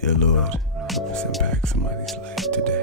Dear Lord, impact somebody's life today.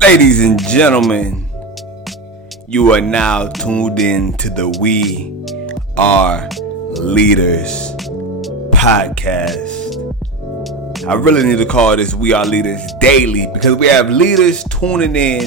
Ladies and gentlemen, you are now tuned in to the We Are Leaders podcast. I really need to call this We Are Leaders Daily because we have leaders tuning in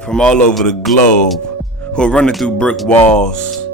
from all over the globe who are running through brick walls.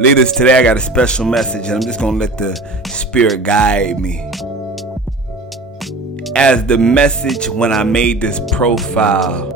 Leaders, today I got a special message and I'm just going to let the Spirit guide me. As the message when I made this profile,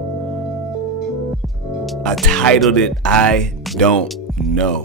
I titled it I Don't Know.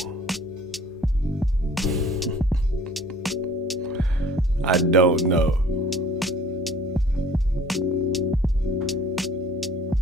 I don't know.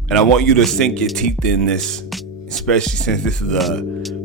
And I want you to sink your teeth in this, especially since this is a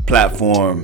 platform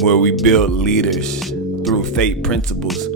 where we build leaders through faith principles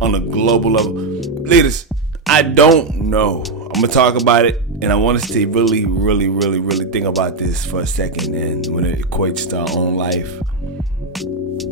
on a global level. Leaders, I don't know. I'm gonna talk about it, and I want us to really, really, really, really think about this for a second. And when it equates to our own life,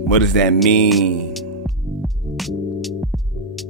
what does that mean?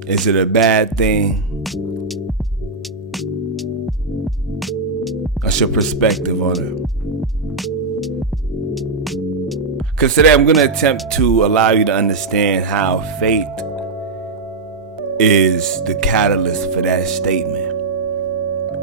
Is it a bad thing? What's your perspective on it? Because today I'm going to attempt to allow you to understand how faith is the catalyst for that statement.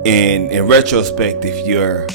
And in retrospect, if you're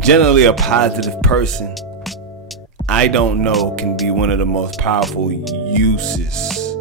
generally a positive person, I don't know can be one of the most powerful uses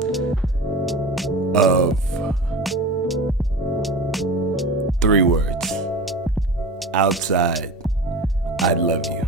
of three words outside I love you,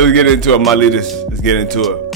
let's get into it, my leaders. Let's get into it.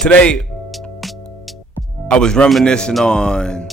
Today, I was reminiscing on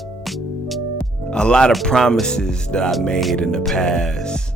a lot of promises that I made in the past.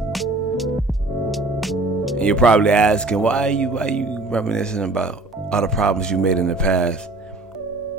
And you're probably asking, why are you why are you reminiscing about all the problems you made in the past?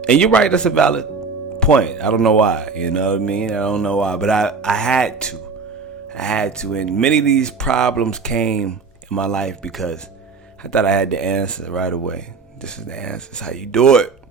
And you're right, that's a valid point. I don't know why. You know what I mean? I don't know why. But I, I had to. I had to. And many of these problems came in my life because I thought I had the answer right away. This is the answer. It's how you do it.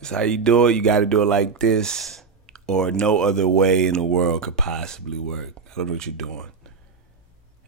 It's how you do it. You got to do it like this, or no other way in the world could possibly work. I don't know what you're doing.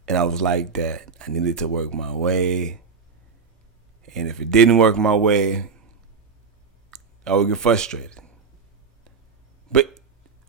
And I was like that. I needed to work my way. And if it didn't work my way, I would get frustrated. But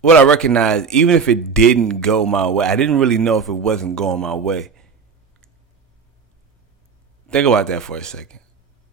what I recognized, even if it didn't go my way, I didn't really know if it wasn't going my way. Think about that for a second.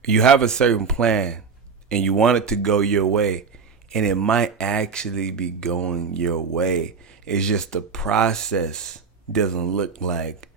You have a certain plan and you want it to go your way, and it might actually be going your way. It's just the process doesn't look like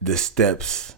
the steps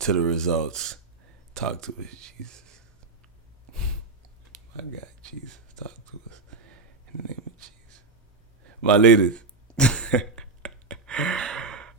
to the results. Talk to us, Jesus. My God, Jesus, talk to us in the name of Jesus. My leaders,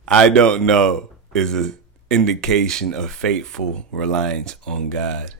I don't know is an indication of faithful reliance on God.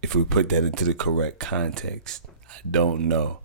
If we put that into the correct context, I don't know.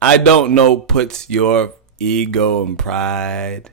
I don't know puts your ego and pride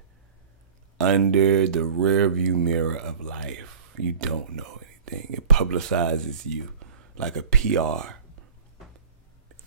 under the rearview mirror of life. You don't know anything. It publicizes you like a PR.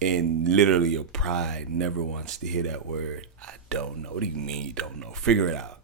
And literally, your pride never wants to hear that word. I don't know. What do you mean you don't know? Figure it out.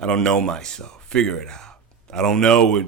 I don't know myself. Figure it out. I don't know what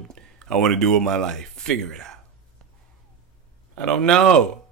I want to do with my life. Figure it out. I don't know.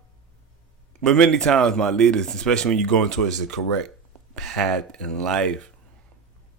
But many times, my leaders, especially when you're going towards the correct path in life,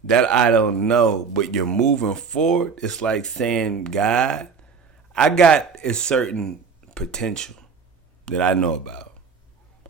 that I don't know, but you're moving forward. It's like saying, God, I got a certain potential that I know about.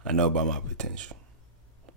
I know about my potential.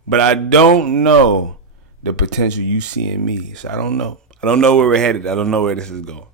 But I don't know the potential you see in me. So I don't know. I don't know where we're headed. I don't know where this is going.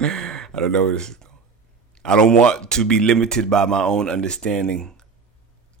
I don't know where this is going. I don't want to be limited by my own understanding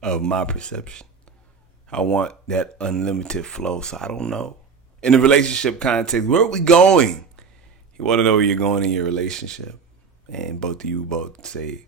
of my perception. I want that unlimited flow. So I don't know. In the relationship context, where are we going? You want to know where you're going in your relationship. And both of you both say,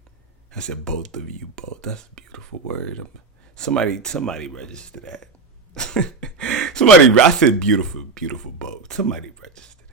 I said both of you both. That's a beautiful word. Somebody somebody register that. somebody I said beautiful, beautiful both. Somebody registered.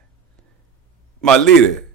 My leader,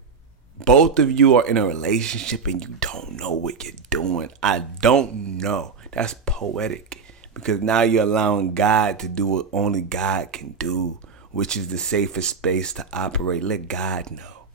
both of you are in a relationship and you don't know what you're doing. I don't know. That's poetic because now you're allowing God to do what only God can do, which is the safest space to operate. Let God know.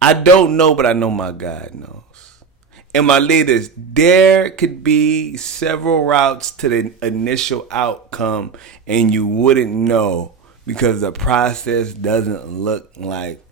I don't know, but I know my God knows. And my leaders, there could be several routes to the initial outcome, and you wouldn't know because the process doesn't look like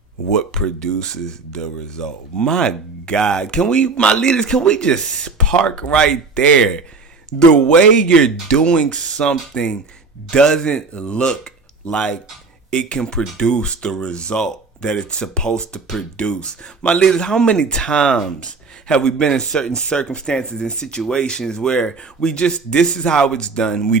what produces the result. My God, can we, my leaders, can we just park right there? The way you're doing something doesn't look like it can produce the result that it's supposed to produce. My leaders, how many times have we been in certain circumstances and situations where we just, this is how it's done. We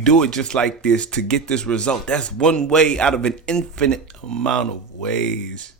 do it just like this to get this result. That's one way out of an infinite amount of ways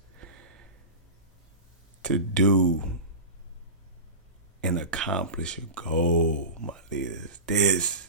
to do and accomplish a goal, my leaders. This,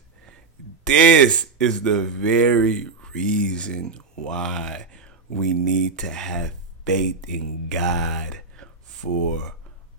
this is the very reason why we need to have faith in God for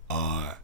our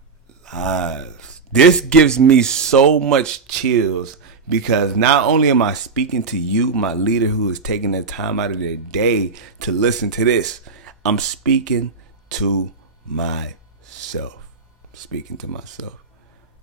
This gives me so much chills because not only am I speaking to you, my leader who is taking the time out of their day to listen to this, I'm speaking to myself. I'm speaking to myself.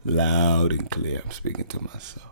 Loud and clear. I'm speaking to myself.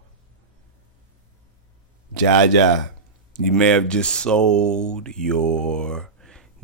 Jaja, you may have just sold your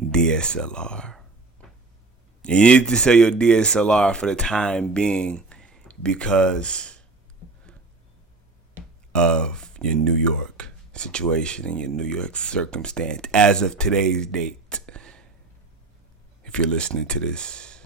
DSLR. You need to sell your DSLR for the time being because of your New York situation and your New York circumstance as of today's date. If you're listening to this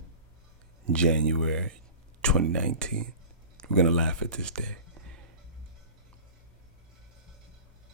January 2019, we're going to laugh at this day.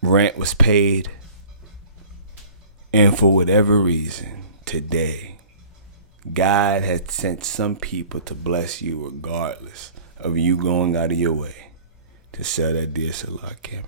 Rent was paid and for whatever reason, today, God has sent some people to bless you regardless of you going out of your way to sell that DSLR camera.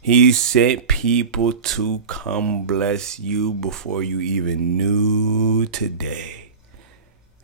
He sent people to come bless you before you even knew today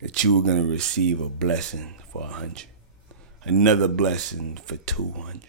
that you were going to receive a blessing for a hundred, another blessing for 200,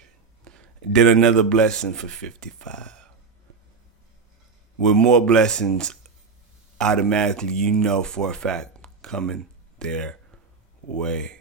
then another blessing for 55 with more blessings automatically you know for a fact coming their way.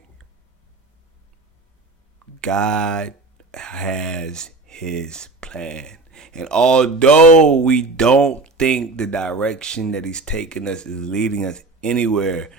God has his plan. And although we don't think the direction that he's taking us is leading us anywhere,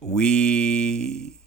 we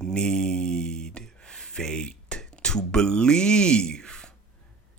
need faith to believe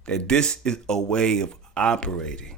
that this is a way of operating,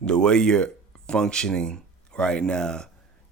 the way you're functioning right now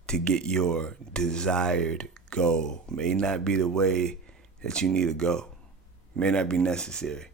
to get your desired goal may not be the way that you need to go. may not be necessary.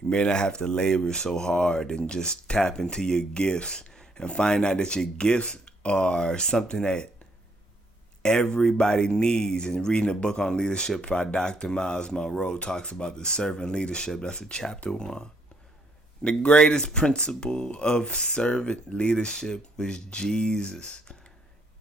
You may not have to labor so hard and just tap into your gifts and find out that your gifts are something that everybody needs. And reading a book on leadership by Dr. Myles Munroe talks about the servant leadership. That's a chapter one. The greatest principle of servant leadership was Jesus.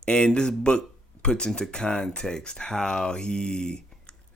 And this book puts into context how he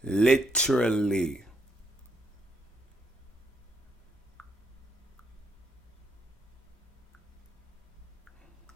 literally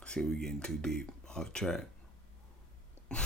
see we're getting too deep off track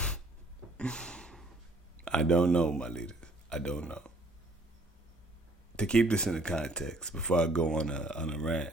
I don't know, my leaders. I don't know. To keep this in the context, before I go on a on a rant,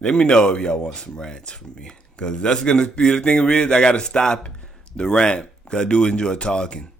let me know if y'all want some rants from me, because that's gonna be the thing. Is I gotta stop the rant because I do enjoy talking.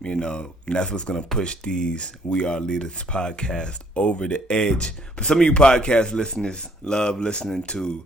You know, and that's what's gonna push these We Are Leaders podcast over the edge. For some of you podcast listeners, love listening to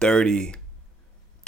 thirty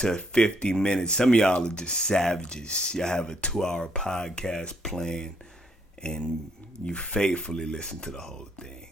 to 50 minutes. Some of y'all are just savages. Y'all have a two hour podcast playing and you faithfully listen to the whole thing.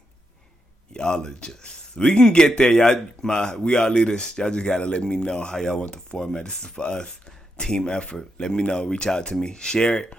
Y'all are just we can get there, y'all. My we are leaders. Y'all just gotta let me know how y'all want the format. This is for us, team effort. Let me know. Reach out to me. Share it.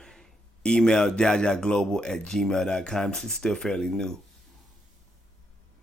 Email jajaglobal at gmail.com. This is still fairly new,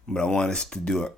but I want us to do it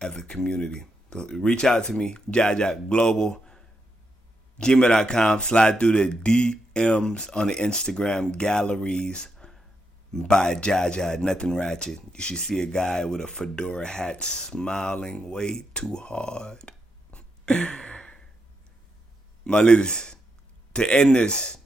as a community. So reach out to me, jajaglobal, gmail.com. Slide through the DMs on the Instagram galleries by Jaja, nothing ratchet. You should see a guy with a fedora hat smiling way too hard. My leaders, to end this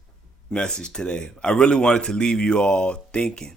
message today, I really wanted to leave you all thinking.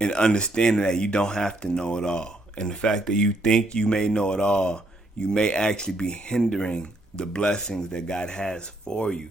And understanding that you don't have to know it all. And the fact that you think you may know it all, you may actually be hindering the blessings that God has for you.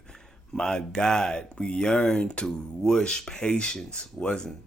My God, we yearn to wish patience wasn't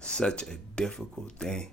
such a difficult thing.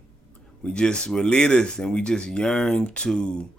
We just were leaders and we just yearn to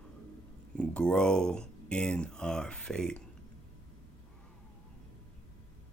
grow in our faith.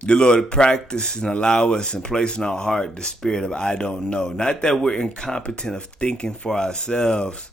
The Lord practice and allow us and place in our heart the spirit of I don't know. Not that we're incompetent of thinking for ourselves.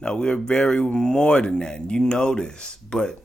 No, we're very more than that. You know this. But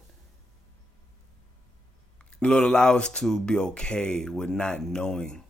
Lord, allow us to be okay with not knowing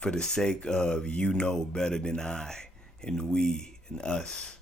for the sake of you know better than I and we and us.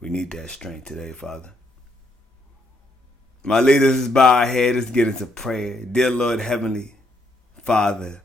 We need that strength today, Father. My leaders is bow our head. Let's get into prayer. Dear Lord Heavenly Father,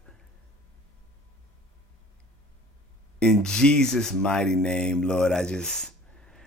in Jesus' mighty name, Lord, I just,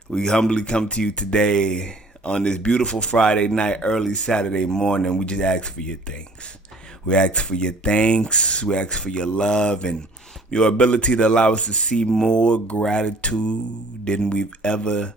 we humbly come to you today on this beautiful Friday night, early Saturday morning, we just ask for your thanks. We ask for your thanks. We ask for your love and your ability to allow us to see more gratitude than we've ever,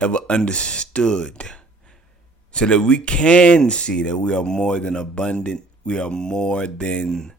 ever understood. So that we can see that we are more than abundant. We are more than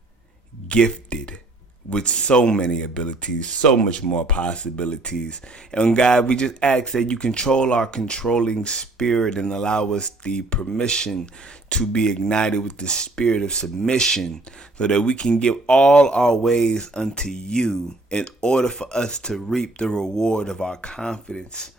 gifted with so many abilities, so much more possibilities. And God, we just ask that you control our controlling spirit and allow us the permission to be ignited with the spirit of submission so that we can give all our ways unto you in order for us to reap the reward of our confidence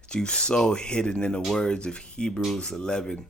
that you've so hidden in the words of Hebrews 11.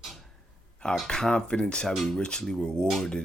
Our confidence shall be richly rewarded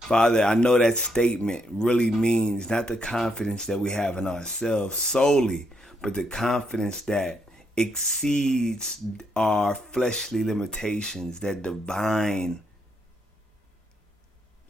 Father, I know that statement really means not the confidence that we have in ourselves solely, but the confidence that exceeds our fleshly limitations, that divine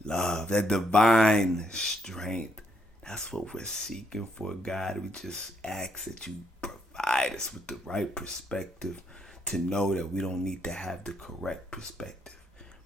love, that divine strength. That's what we're seeking for, God. We just ask that you provide us with the right perspective to know that we don't need to have the correct perspective,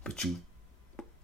but you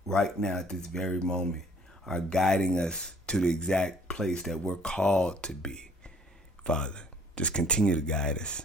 right now at this very moment are guiding us to the exact place that we're called to be. Father, just continue to guide us.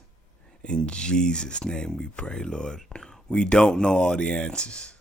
In Jesus' name we pray, Lord. We don't know all the answers.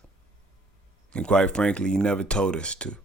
And quite frankly, you never told us to.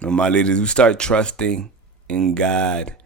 And my leaders, we start trusting in God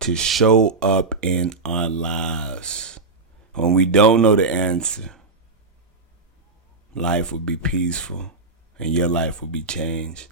to show up in our lives when we don't know the answer life will be peaceful and your life will be changed.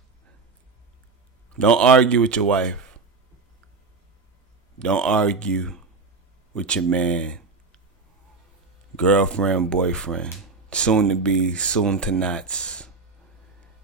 Don't argue with your wife. Don't argue with your man, girlfriend, boyfriend, soon to be, soon to nots.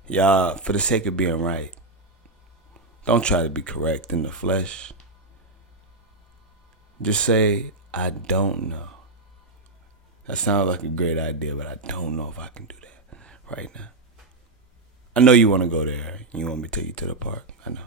Y'all, for the sake of being right, don't try to be correct in the flesh. Just say, I don't know. That sounds like a great idea, but I don't know if I can do that right now. I know you want to go there. You want me to take you to the park. I know.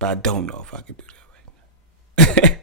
But I don't know if I can do that right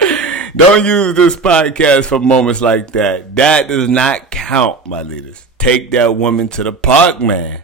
now. don't use this podcast for moments like that. That does not count, my leaders. Take that woman to the park, man.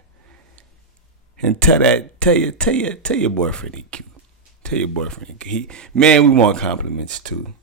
And tell that, tell your, tell your, tell your boyfriend he cute. Tell your boyfriend he, he man, we want compliments too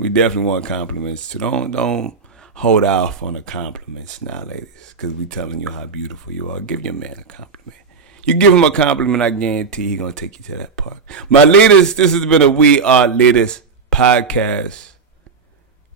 we definitely want compliments too. Don't don't hold off on the compliments now, ladies, because we telling you how beautiful you are. Give your man a compliment. You give him a compliment, I guarantee he gonna take you to that park. My leaders, this has been a We Are Leaders podcast,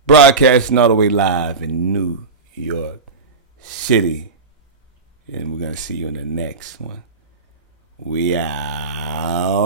broadcasting all the way live in New York City, and we're gonna see you in the next one. We out.